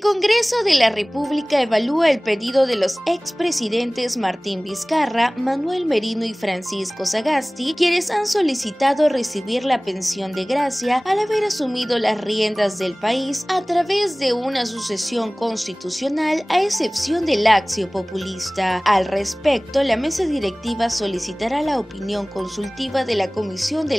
Congreso de la República evalúa el pedido de los expresidentes Martín Vizcarra, Manuel Merino y Francisco Sagasti, quienes han solicitado recibir la pensión de gracia al haber asumido las riendas del país a través de una sucesión constitucional a excepción del axio populista. Al respecto, la mesa directiva solicitará la opinión consultiva de la Comisión de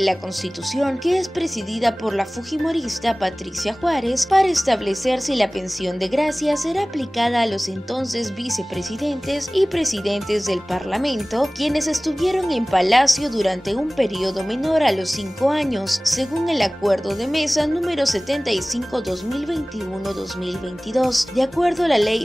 la Constitución, que es presidida por la fujimorista Patricia Juárez, para establecer si la pensión de gracia será aplicada a los entonces vicepresidentes y presidentes del Parlamento, quienes estuvieron en Palacio durante un periodo menor a los cinco años, según el acuerdo de mesa número 75-2021-2022. De acuerdo a la ley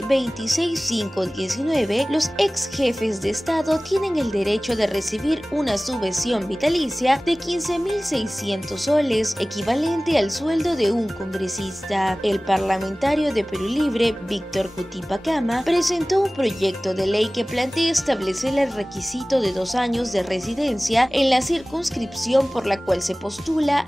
26519, los ex jefes de Estado tienen el derecho de recibir una subvención vitalicia de 15.600 soles, equivalente al sueldo de un congresista. El parlamentario de Perú Libre, Víctor Cutipacama, presentó un proyecto de ley que plantea establecer el requisito de dos años de residencia en la circunscripción por la cual se postula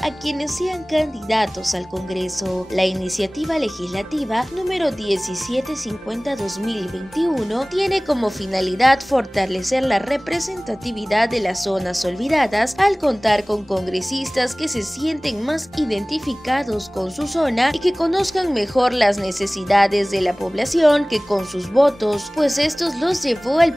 a quienes sean candidatos al Congreso. La iniciativa legislativa número 1750-2021 tiene como finalidad fortalecer la representatividad de las zonas olvidadas al contar con congresistas que se sienten más identificados con su zona y que conozcan mejor las necesidades de la población que con sus votos, pues estos los llevó al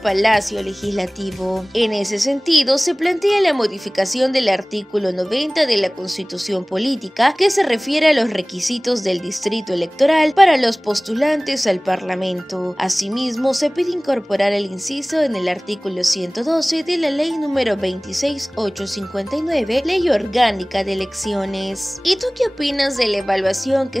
Palacio Legislativo. En ese sentido, se plantea la modificación del artículo 90 de la Constitución Política que se refiere a los requisitos del distrito electoral para los postulantes al Parlamento. Asimismo, se pide incorporar el inciso en el artículo 112 de la Ley número 26859, Ley Orgánica de Elecciones. ¿Y tú qué opinas de la evaluación que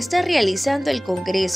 está realizando el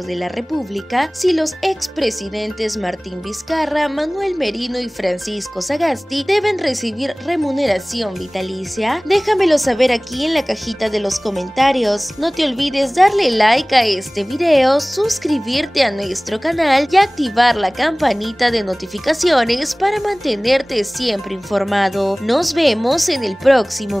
De la República si los expresidentes Martín Vizcarra, Manuel Merino y Francisco Sagasti deben recibir remuneración vitalicia? Déjamelo saber aquí en la cajita de los comentarios. No te olvides darle like a este video, suscribirte a nuestro canal y activar la campanita de notificaciones para mantenerte siempre informado. Nos vemos en el próximo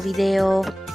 video.